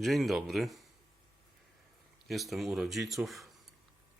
Dzień dobry. Jestem u rodziców.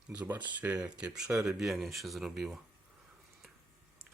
Zobaczcie, jakie przerybienie się zrobiło.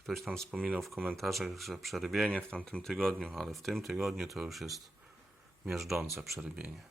Ktoś tam wspominał w komentarzach, że przerybienie w tamtym tygodniu, ale w tym tygodniu to już jest miażdżące przerybienie.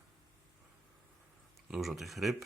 Dużo tych ryb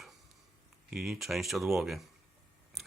i część odłowie.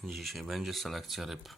Dzisiaj będzie selekcja ryb.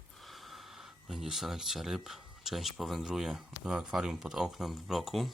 Będzie selekcja ryb. Część powędruje do akwarium pod oknem w bloku.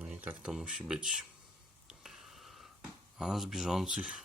No i tak to musi być. A z bieżących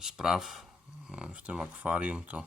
spraw e, w tym akwarium to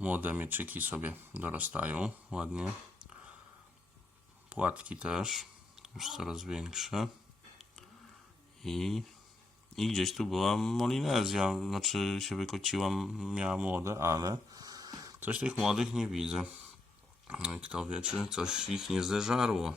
młode mieczyki sobie dorastają ładnie. Płatki też już coraz większe. I, i gdzieś tu była Molinezja, znaczy się wykociłam, miała młode, ale coś tych młodych nie widzę. I Kto wie, czy coś ich nie zeżarło.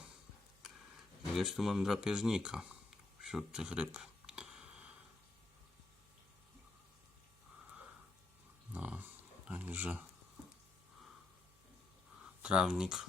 Gdzieś tu mam drapieżnika wśród tych ryb. No, także trawnik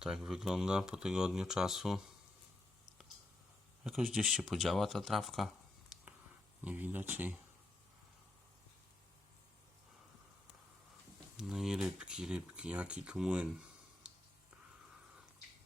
tak wygląda po tygodniu czasu. Jakoś gdzieś się podziała ta trawka. Nie widać jej. No i rybki, rybki, jaki tu młyn.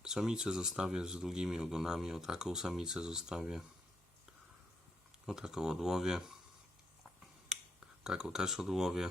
Samicę zostawię z długimi ogonami. O taką samicę zostawię. O taką odłowię. Taką też odłowię.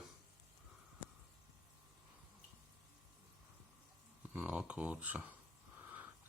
No kurczę.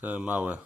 Te małe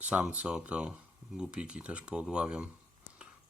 samce oto głupiki też poodławiam.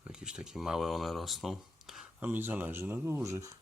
Jakieś takie małe one rosną. A mi zależy na dużych.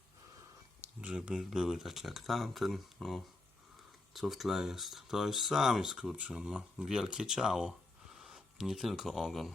Żeby były takie jak tamten. No co w tle jest. To jest samiec, kurczę, ma wielkie ciało. Nie tylko ogon.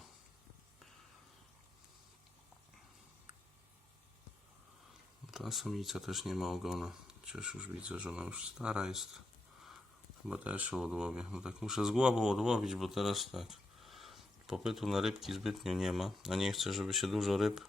Ta samica też nie ma ogona. Chociaż już widzę, że ona już stara jest. Chyba też ją odłowię. No tak muszę z głową odłowić, bo teraz tak popytu na rybki zbytnio nie ma. A nie chcę, żeby się dużo ryb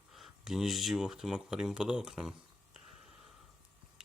gnieździło w tym akwarium pod oknem.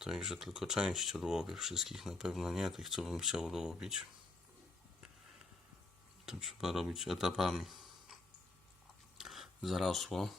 Także tylko część odłowię, wszystkich na pewno nie, tych co bym chciał odłowić. To trzeba robić etapami. Zarosło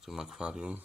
w tym akwarium.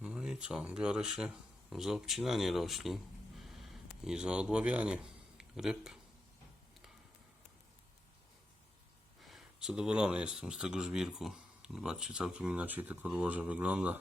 No i co? Biorę się za obcinanie roślin i za odławianie ryb. Zadowolony jestem z tego żwirku. Zobaczcie, całkiem inaczej to podłoże wygląda.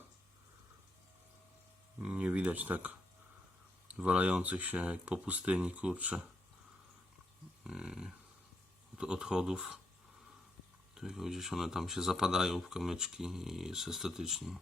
Nie widać tak walających się jak po pustyni, kurcze, yy, odchodów. Tylko gdzieś one tam się zapadają w kamyczki i jest estetycznie.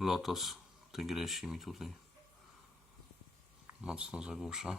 Lotos tygrysi mi tutaj mocno zagłusza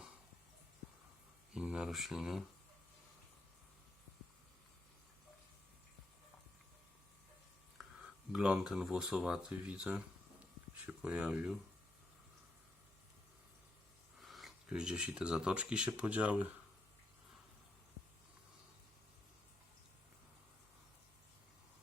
inne rośliny. Glon ten włosowaty widzę się pojawił. Już gdzieś i te zatoczki się podziały.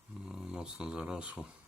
No, mocno zarosło.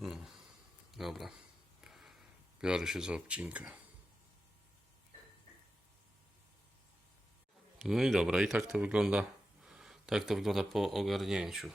No, dobra. Biorę się za obcinkę. No i dobra, i tak to wygląda. Tak to wygląda po ogarnięciu.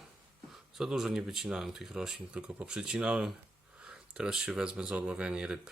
Za dużo nie wycinałem tych roślin, tylko poprzycinałem. Teraz się wezmę za odławianie ryb.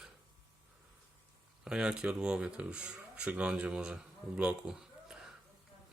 A jakie odłowie, to już w przyglądzie może w bloku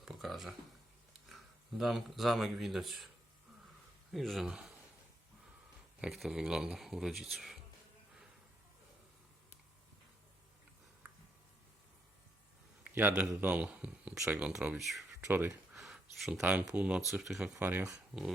pokażę. Dam, zamek widać. I że no. Tak to wygląda u rodziców. Jadę do domu przegląd robić. Wczoraj sprzątałem północy w tych akwariach,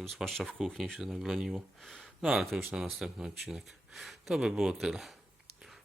zwłaszcza w kuchni się nagloniło. No ale to już na następny odcinek. To by było tyle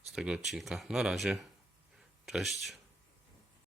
z tego odcinka. Na razie. Cześć.